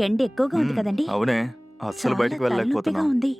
ఎండ ఎక్కువగా ఉంది మ్మ్, కదండి అవునే అస్సలు చాలా బయటికి తలనొప్పిగా వెళ్ళలేకపోతున్నాం ఉంది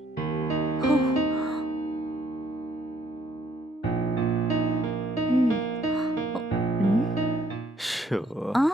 హో. మ్మ్. మ్మ్. షో. ఆ?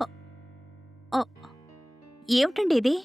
ఆ. ఆ. ఏమిటండి ఇది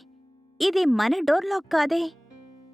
ఇది మన డోర్ లాక్ కాదే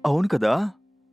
అవును కదా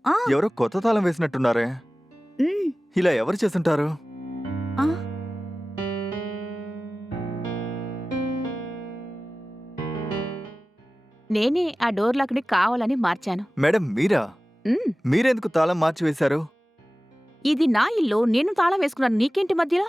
ఆ, ఎవరో కొత్త తాళం వేసినట్టున్నారే. ఇలా ఎవరు చేస్తుంటారు నేనే ఆ డోర్ లాక్ని కావాలని మార్చాను. మేడం మీరా? ఉమ్, మీరెందుకు తాళం మార్చి వేశారు? ఇది నా ఇల్లు నేను తాళం వేసుకున్నాను. నీకేంటి మధ్యలో?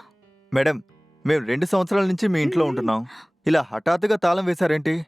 మేడం మేము రెండు సంవత్సరాల నుంచి మీ ఇంట్లో. ఉంటున్నాం. ఇలా హఠాత్తుగా తాళం వేశారేంటి?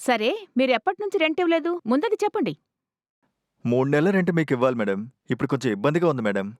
సరే మీరు ఎప్పటి నుంచి రెంట్ ఇవ్వలేదు? ముందది చెప్పండి. మూడు నెలల రెంట్ మీకు ఇవ్వాలి మేడం. ఇప్పుడు కొంచెం ఇబ్బందిగా ఉంది మేడం.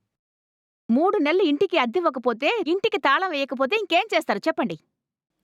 మూడు నెలలు ఇంటికి అద్దె ఇవ్వకపోతే ఇంటికి తాళం వేయకపోతే ఇంకేం చేస్తారు? చెప్పండి.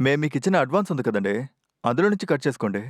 మేము మీకు ఇచ్చిన అడ్వాన్స్ ఉంది కదండి. అందులో నుంచి కట్ చేసుకోండి.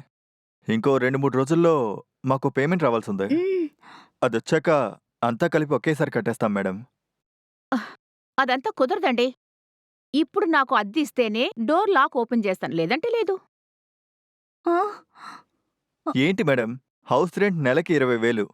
ఇంకో రెండు మూడు రోజుల్లో మాకు పేమెంట్ రావాల్సి ఉంది మ్మ్. అది వచ్చాక అంతా కలిపి ఒకేసారి కట్టేస్తాం మేడం. అదంతా కుదరదండి. ఇప్పుడు నాకు అద్దె ఇస్తేనే డోర్ లాక్ ఓపెన్ చేస్తాను. లేదంటే లేదు. ఆ. ఏంటి మేడం? హౌస్ రెంట్ నెలకి ఇరవై వేలు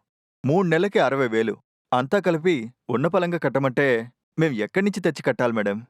మూడు నెలలకి అరవై వేలు. అంతా కలిపి ఉన్న పలంగా కట్టమంటే మేం ఎక్కడి నుంచి తెచ్చి కట్టాలి మేడం?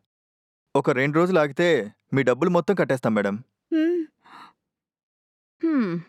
ఒక రెండు రోజులు ఆగితే మీ డబ్బులు మొత్తం కట్టేస్తాం మేడం. మ్మ్. హ్మ్.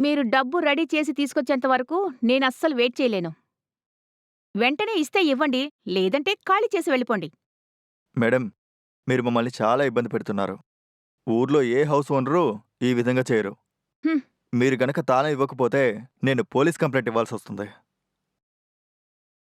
మీరు డబ్బు రెడీ చేసి తీసుకొచ్చేంత వరకు నేను అస్సలు వెయిట్ చేయలేను. వెంటనే ఇస్తే ఇవ్వండి లేదంటే ఖాళీ చేసి వెళ్ళిపోండి. మేడం మీరు మమ్మల్ని చాలా ఇబ్బంది పెడుతున్నారు. ఊర్లో ఏ హౌస్ ఓనరు ఈ విధంగా చేయరు. హ్మ్. మీరు గనక తాళం ఇవ్వకపోతే నేను పోలీస్ కంప్లైంట్ ఇవ్వాల్సి వస్తుంది.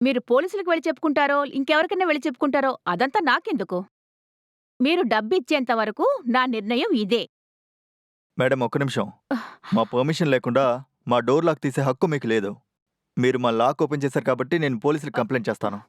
మీరు పోలీసులకు వెళ్ళి చెప్పుకుంటారో ఇంకెవరికైనా వెళ్ళి చెప్పుకుంటారో అదంతా నాకెందుకు? మీరు డబ్బు ఇచ్చేంత వరకు నా నిర్ణయం ఇదే. మేడం ఒక్క నిమిషం. మా పర్మిషన్ లేకుండా మా డోర్ లాక్ తీసే హక్కు మీకు లేదు. మీరు మా లాక్ ఓపెన్ చేశారు కాబట్టి నేను పోలీసులకు కంప్లైంట్ చేస్తాను.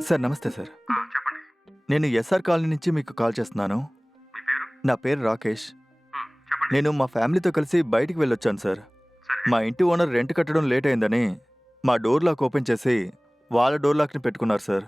సార్ నమస్తే సార్. చెప్పండి. నేను ఎస్ఆర్ కాలనీ నుంచి మీకు కాల్ చేస్తున్నాను. మీ పేరు? నా పేరు రాకేష్. నేను మా ఫ్యామిలీతో కలిసి బయటికి వెళ్ళొచ్చాను సార్. సరే. మా ఇంటి ఓనర్ రెంట్ కట్టడం లేట్ అయిందని మా డోర్ లాక్ ఓపెన్ చేసి వాళ్ళ డోర్ లాక్ని పెట్టుకున్నారు సార్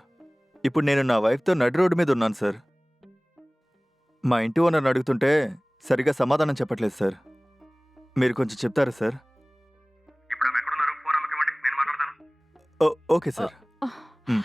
ఇప్పుడు నేను నా వైఫ్తో నడి రోడ్డు మీద ఉన్నాను సార్ మా ఇంటి ఓనర్ని అడుగుతుంటే సరిగా సమాధానం చెప్పట్లేదు సార్ మీరు కొంచెం చెప్తారా సార్ ఓ ఓకే సార్ మ్,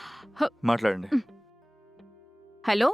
మాట్లాడండి. హలో?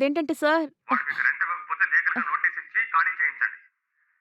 అదేంటంటే సార్? వాళ్ళు మీకు రెంట్ ఇవ్వకపోతే లీగల్గా నోటీస్ ఇచ్చి ఖాళీ చేయించండి.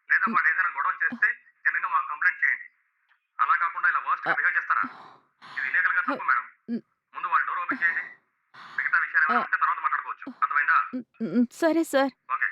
లేదా వాళ్ళు ఏదైనా గొడవ చేస్తే చిన్నగా మాకు కంప్లైంట్ చేయండి. అలా కాకుండా ఇలా వర్స్ట్గా బిహేవ్ చేస్తారా? ఇది ఇల్లీగల్గా తప్పు మేడం. ముందు వాళ్ళు డోర్ ఓపెన్ చేయండి. మిగతా విషయాలు ఏమైనా ఉంటే తర్వాత మాట్లాడుకోవచ్చు. అర్థమైందా? సరే సార్. ఓకే.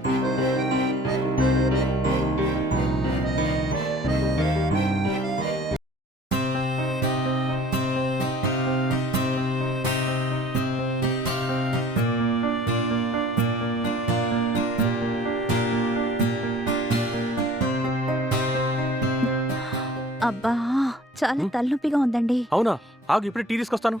అబ్బా చాలా. తలనొప్పిగా ఉందండి. అవునా? ఆగు ఇప్పుడే టీ తీసుకొస్తాను.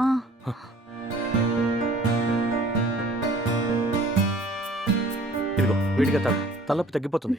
ఆ, ఇదిగో వేడిగా తాగు. తలనొప్పి తగ్గిపోతుంది.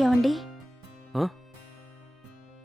ఏమండి? ఆ?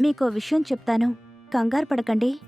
మీకో విషయం చెప్తాను. కంగారు పడకండి.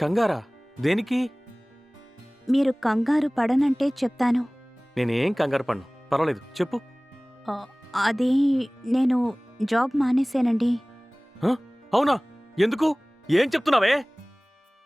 కంగారా? దేనికి? మీరు కంగారు పడనంటే చెప్తాను. నేనేం కంగారు పడను. పర్వాలేదు. చెప్పు. అది నేను జాబ్ మానేశానండి. అవునా? ఎందుకు? ఏం చెప్తున్నావే?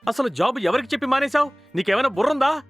అసలు జాబ్ ఎవరికి చెప్పి మానేశావు? నీకేమైనా బుర్రుందా?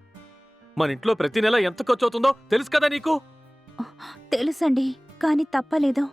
మన ఇంట్లో ప్రతి నెల ఎంత ఖర్చు అవుతుందో తెలుసు కదా నీకు? తెలుసండి కానీ తప్పలేదు.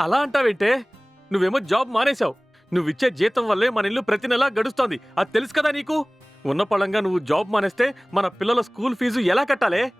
అలా అంటావేంటే? నువ్వేమో జాబ్ మానేశావు. నువ్విచ్చే జీతం వల్లే మన ఇల్లు ప్రతి నెలా గడుస్తోంది. అది తెలుసు కదా నీకు? ఉన్న పళంగా నువ్వు జాబ్ మానేస్తే మన పిల్లల స్కూల్ ఫీజు ఎలా కట్టాలే?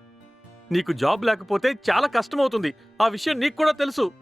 నీకు జాబ్ లేకపోతే చాలా కష్టమవుతుంది. ఆ విషయం నీకు కూడా తెలుసు.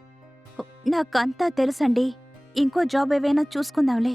నాకంతా తెలుసండి. ఇంకో జాబ్ ఏవైనా చూసుకుందాంలే.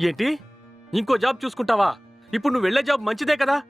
ఏంటి? ఇంకో జాబ్ చూసుకుంటావా? ఇప్పుడు నువ్వు వెళ్ళే జాబ్ మంచిదే కదా?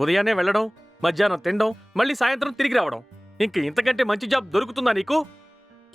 ఉదయాన్నే వెళ్ళడం మధ్యాహ్నం తినడం మళ్ళీ సాయంత్రం తిరిగి రావడం. ఇంక ఇంతకంటే మంచి జాబ్ దొరుకుతుందా నీకు?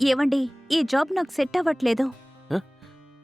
ఏవండి ఈ జాబ్ నాకు సెట్ అవ్వట్లేదు.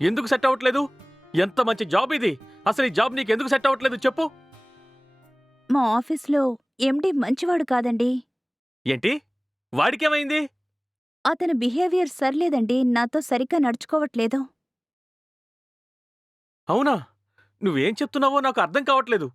ఎందుకు సెట్ అవ్వట్లేదు? ఎంత మంచి జాబ్ ఇది. అసలు ఈ జాబ్ నీకు ఎందుకు సెట్ అవ్వట్లేదు చెప్పు. మా ఆఫీస్లో ఎండి మంచివాడు కాదండి. ఏంటి? వాడికేమైంది? అతని బిహేవియర్ సర్లేదండి. నాతో సరిగ్గా నడుచుకోవట్లేదు. అవునా? నువ్వేం చెప్తున్నావో నాకు అర్థం కావట్లేదు.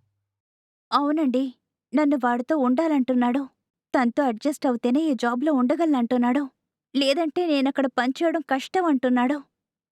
అవునండి. నన్ను వాడితో ఉండాలంటున్నాడు. తనతో అడ్జస్ట్ అవుతేనే ఈ జాబ్లో ఉండగలనంటున్నాడు. లేదంటే నేనక్కడ పనిచేయడం కష్టం అంటున్నాడు.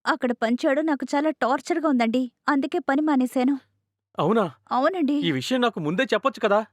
అక్కడ పనిచేయడం నాకు చాలా టార్చర్గా ఉందండి. అందుకే పని మానేశాను. అవునా? అవునండి. ఈ విషయం నాకు ముందే చెప్పొచ్చు కదా?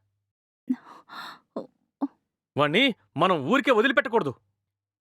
వాణ్ణి మనం ఊరికే వదిలిపెట్టకూడదు.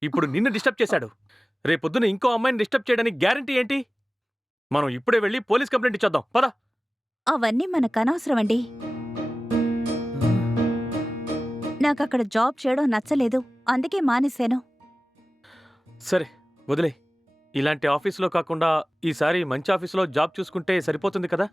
ఇప్పుడు నిన్ను డిస్టర్బ్ చేశాడు. రేపొద్దున ఇంకో అమ్మాయిని డిస్టర్బ్ చేయడానికి గ్యారంటీ ఏంటి? మనం ఇప్పుడే వెళ్ళి పోలీస్ కంప్లైంట్ ఇచ్చేద్దాం. పద. అవన్నీ మనకు అనవసరమండి నాకక్కడ జాబ్ చేయడం నచ్చలేదు. అందుకే మానేశాను. సరే వదిలే ఇలాంటి ఆఫీసులో కాకుండా ఈసారి మంచి ఆఫీసులో జాబ్ చూసుకుంటే సరిపోతుంది కదా?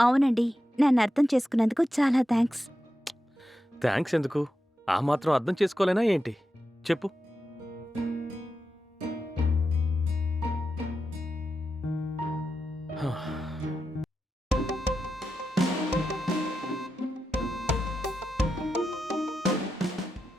అవునండి. నన్ను అర్థం చేసుకున్నందుకు చాలా థ్యాంక్స్. థ్యాంక్స్ ఎందుకు? ఆ మాత్రం అర్థం చేసుకోలేనా ఏంటి? చెప్పు.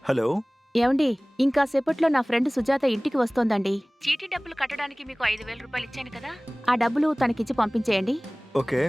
హలో? ఏమండి ఇంకా సేపట్లో నా ఫ్రెండ్ సుజాత ఇంటికి వస్తోందండి. చీటీ డబ్బులు కట్టడానికి మీకు ఐదు వేల రూపాయలు ఇచ్చాను కదా? ఆ డబ్బులు తనకిచ్చి పంపించేయండి. ఓకే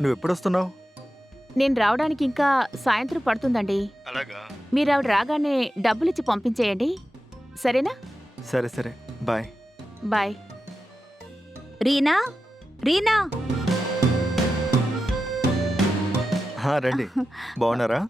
నువ్వు ఎప్పుడొస్తున్నావు నేను రావడానికి ఇంకా సాయంత్రం పడుతుందండి. అలాగా. మీరు ఆవిడ రాగానే డబ్బులిచ్చి పంపించేయండి. సరేనా? సరే సరే. బాయ్. బాయ్. రీనా? రీనా? హా, రండి. బాగున్నారా?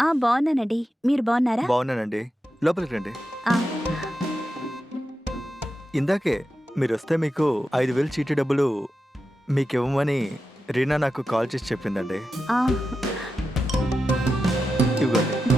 ఆ బాగున్నానండి. మీరు బాగున్నారా? బాగున్నానండి. లోపలికి రండి. ఇందాకే మీరు వస్తే మీకు ఐదు వేలు చీటీ డబ్బులు మీకు ఇవ్వమని రీనా నాకు కాల్ చేసి చెప్పిందండి. ఇవ్వండి.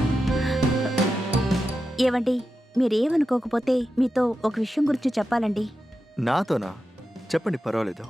ఏవండి మీరేమనుకోకపోతే మీతో ఒక విషయం గురించి చెప్పాలండి. నాతోనా? చెప్పండి పర్వాలేదు.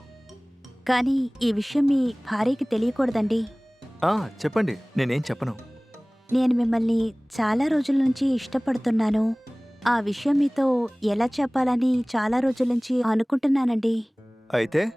కానీ ఈ విషయం మీ భార్యకి తెలియకూడదండి. ఆ, చెప్పండి నేనేం చెప్పను. నేను మిమ్మల్ని చాలా రోజుల నుంచి ఇష్టపడుతున్నాను. ఆ విషయం మీతో ఎలా చెప్పాలని చాలా రోజుల నుంచి అనుకుంటున్నానండి. అయితే?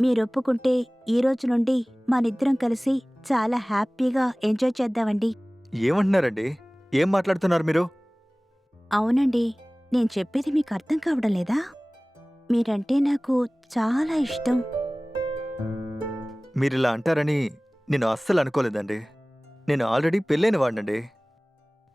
మీరు ఒప్పుకుంటే ఈ రోజు నుండి మనిద్దరం కలిసి చాలా హ్యాపీగా ఎంజాయ్ చేద్దామండి. ఏమంటున్నారండి? ఏం మాట్లాడుతున్నారు మీరు? అవునండి. నేను చెప్పేది మీకు అర్థం కావడం లేదా? మీరంటే నాకు చాలా ఇష్టం. మీరు ఇలా అంటారని నేను అస్సలు అనుకోలేదండి. నేను ఆల్రెడీ పెళ్ళైన వాడినండి.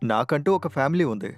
నాకంటూ ఒక ఫ్యామిలీ ఉంది.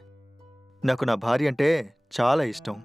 నాకు నా భార్య అంటే చాలా ఇష్టం.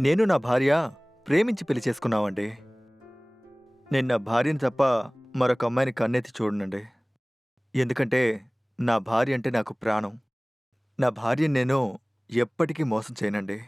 నేను నా భార్య ప్రేమించి పెళ్ళి చేసుకున్నామండి. నేను నా భార్యని తప్ప మరొక అమ్మాయిని కన్నెత్తి చూడనండి. ఎందుకంటే నా భార్య అంటే నాకు ప్రాణం. నా భార్యని నేను ఎప్పటికీ మోసం చేయనండి.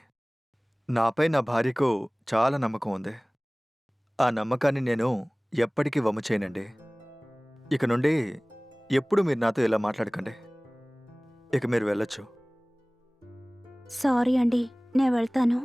నాపై నా భార్యకు చాలా నమ్మకం ఉంది. ఆ నమ్మకాన్ని నేను ఎప్పటికీ వమ్ము చేయనండి. ఇక నుండి ఎప్పుడు మీరు నాతో ఇలా మాట్లాడకండి. ఇక మీరు వెళ్ళొచ్చు. సారీ అండి నేను వెళ్తాను.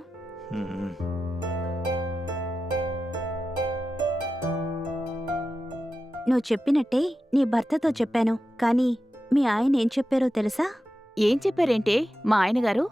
నువ్వు చెప్పినట్టే నీ భర్తతో చెప్పాను కానీ మీ ఆయన ఏం చెప్పారో తెలుసా? ఏం చెప్పారేంటే? మా ఆయన గారు?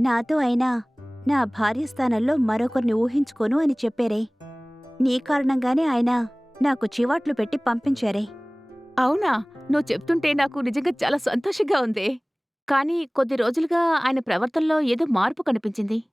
నాతో అయినా నా భార్య స్థానంలో మరొకరిని ఊహించుకోను అని చెప్పారే. నీ కారణంగానే ఆయన నాకు చివాట్లు పెట్టి పంపించారే. అవునా? నువ్వు చెప్తుంటే నాకు నిజంగా చాలా సంతోషంగా ఉంది. కానీ కొద్ది రోజులుగా ఆయన ప్రవర్తనలో ఏదో మార్పు కనిపించింది.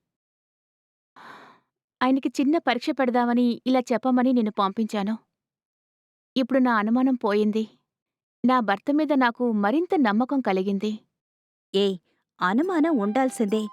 ఆయనకి చిన్న పరీక్ష పెడదామని ఇలా చెప్పమని నేను పంపించాను. ఇప్పుడు నా అనుమానం పోయింది. నా భర్త మీద నాకు మరింత నమ్మకం కలిగింది. ఏ అనుమానం ఉండాల్సిందే.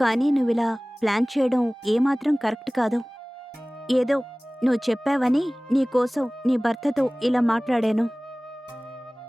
కానీ నువ్విలా ప్లాన్ చేయడం ఏమాత్రం కరెక్ట్ కాదు. ఏదో నువ్వు చెప్పావని నీకోసం నీ భర్తతో ఇలా మాట్లాడాను.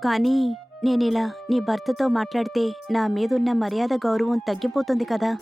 కానీ నేనిలా నీ భర్తతో మాట్లాడితే నా మీదున్న మర్యాద గౌరవం తగ్గిపోతుంది కదా.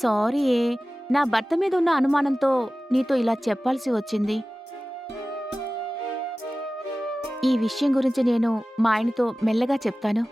సారీ నా భర్త మీద ఉన్న అనుమానంతో నీతో ఇలా చెప్పాల్సి వచ్చింది. ఈ విషయం గురించి నేను మా ఆయనతో మెల్లగా చెప్తాను.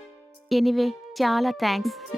ఎనివే చాలా థ్యాంక్స్